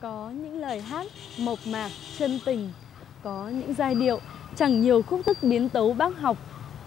Có những lời hát mộc mạc, chân tình Có những giai điệu chẳng nhiều khúc thức biến tấu bác học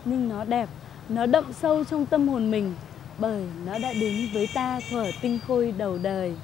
Nhưng nó đẹp, nó đậm sâu trong tâm hồn mình Bởi nó đã đến với ta thuở tinh khôi đầu đời.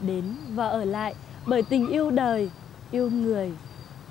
Đến và ở lại bởi tình yêu đời, yêu người.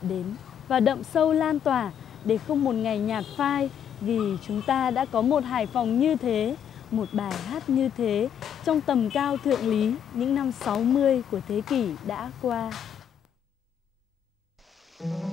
Đến và đậm sâu lan tỏa để không một ngày nhạt phai Vì chúng ta đã có một Hải Phòng như thế một bài hát như thế trong tầm cao thượng lý những năm 60 của thế kỷ đã qua. Thank you.